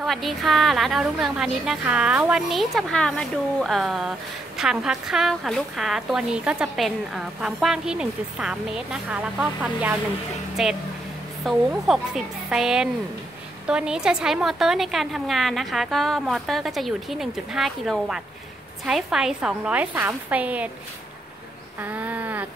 สวัสดีค่ะ ร้านเอารุ่งเรืองพาณิชย์นะคะ วันนี้จะพามาดูถังพักข้าวค่ะลูกค้าตัวนี้ก็จะเป็นความกว้างที่ 1.3 เมตรนะคะ แล้วก็ความยาว 1.7 สูง 60 เซนตัวนี้จะใช้มอเตอร์ในการทำงานนะคะ ก็มอเตอร์ก็จะอยู่ที่ 1.5 กิโลวัตต์ ใช้ไฟ 203 เฟส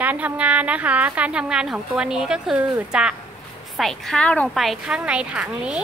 การทำงานนะคะ การทำงานของตัวนี้ก็คือจะใส่ข้าวลงไปข้างในถังนี้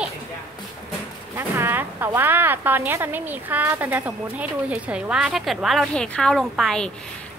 นะคะ แต่ว่าตอนนี้ตันไม่มีข้าวตันจะสมมุติให้ดูเฉยๆว่า ถ้าเกิดว่าเราเทข้าวลงไป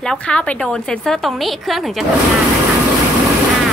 แล้วข้าวไปโดนเซ็นเซอร์ตรงนี้เครื่องถึงจะทำงานนะคะ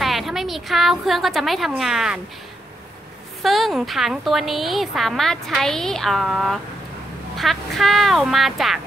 แต่ถ้าไม่มีข้าวเครื่องก็จะไม่ทำงาน ซึ่งถังตัวนี้สามารถใช้พักข้าวมาจาก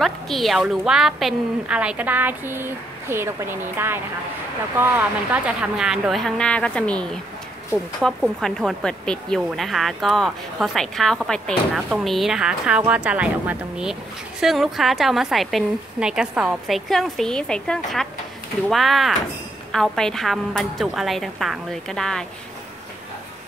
รถเกี่ยวหรือว่าเป็นอะไรก็ได้ที่เทลงไปในนี้ได้นะคะ แล้วก็มันก็จะทำงานโดยข้างหน้าก็จะมี ปุ่มควบคุมคอนโทรลเปิดปิดอยู่นะคะ ก็พอใส่ข้าวเข้าไปเต็มแล้วตรงนี้นะคะ ข้าวก็จะไหลออกมาตรงนี้ ซึ่งลูกค้าจะเอามาใส่เป็นในกระสอบใส่เครื่องสี ใส่เครื่องคัด หรือว่าเอาไปทำบรรจุอะไรต่างๆ เลยก็ได้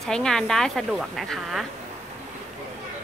ใช้งานได้สะดวกนะคะ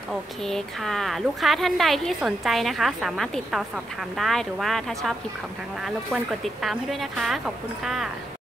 โอเคค่ะ ลูกค้าท่านใดที่สนใจนะคะ สามารถติดต่อสอบถามได้ หรือว่าถ้าชอบคลิปของทางร้านรบกวนกดติดตามให้ด้วยนะคะ ขอบคุณค่ะ